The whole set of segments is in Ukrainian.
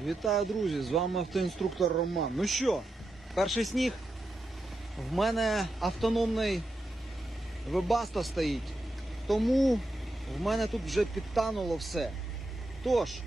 Вітаю, друзі! З вами автоінструктор Роман. Ну що, перший сніг. В мене автономний вебаста стоїть. Тому в мене тут вже підтануло все. Тож,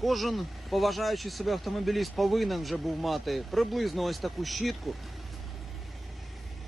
кожен поважаючий себе автомобіліст повинен вже був мати приблизно ось таку щітку.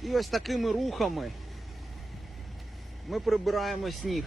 І ось такими рухами ми прибираємо сніг.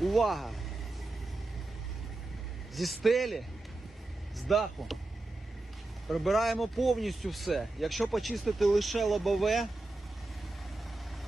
Увага! Зі стелі, з даху. Прибираємо повністю все. Якщо почистити лише лобове,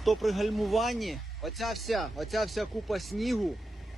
то при гальмуванні оця вся, оця вся купа снігу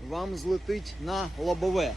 вам злетить на лобове.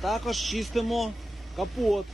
Також чистимо капот,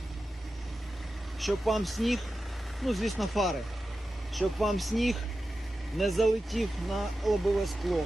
щоб вам сніг, ну звісно, фари, щоб вам сніг не залетів на лобове скло.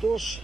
Тож,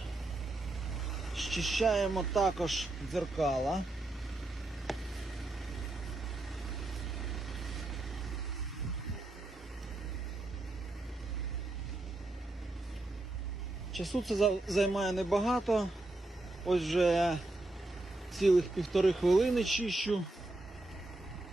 щищаємо також дзеркала. Часу це займає небагато. Ось вже цілих півтори хвилини чищу.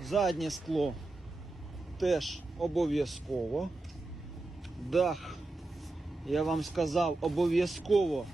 Заднє скло теж обов'язково. Дах я вам сказав обов'язково,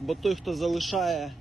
бо той, хто залишає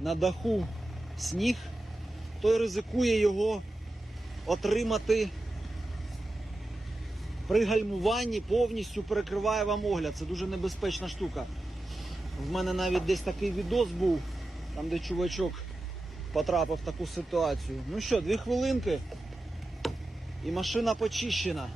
на даху сніг, той ризикує його отримати при гальмуванні, повністю перекриває вам огляд. Це дуже небезпечна штука. В мене навіть десь такий відос був, там де чувачок потрапив в таку ситуацію. Ну що, дві хвилинки і машина почищена.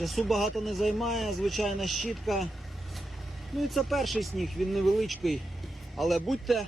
Часу багато не займає, звичайна щітка. Ну і це перший сніг, він невеличкий. Але будьте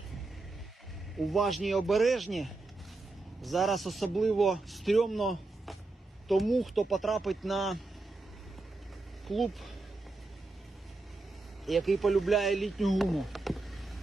уважні і обережні. Зараз особливо стрьомно тому, хто потрапить на клуб, який полюбляє літню гуму.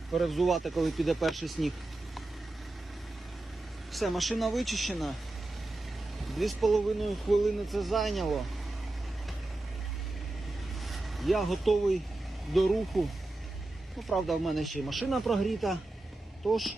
Перевзувати, коли піде перший сніг. Все, машина вичищена. Дві з половиною хвилини це зайняло. Я готовий до руху. Ну, правда, в мене ще й машина прогріта. Тож,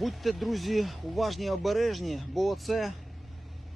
будьте, друзі, уважні і обережні, бо це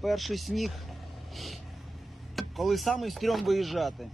перший сніг, коли самий стрьом виїжджати.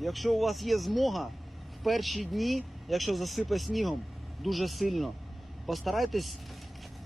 Якщо у вас є змога, в перші дні, якщо засипе снігом дуже сильно, постарайтесь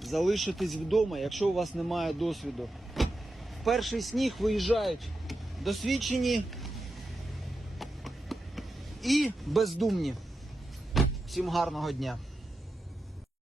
залишитись вдома, якщо у вас немає досвіду перший сніг виїжджають досвідчені і бездумні. Всім гарного дня!